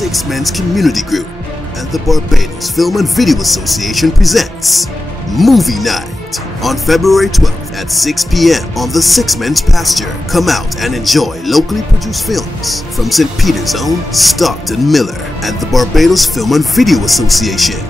Six Men's Community Group and the Barbados Film and Video Association presents Movie Night on February 12th at 6 p.m. on the Six Men's Pasture. Come out and enjoy locally produced films from St. Peter's own Stockton Miller and the Barbados Film and Video Association.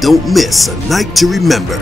Don't miss a night to remember.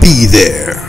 Be there.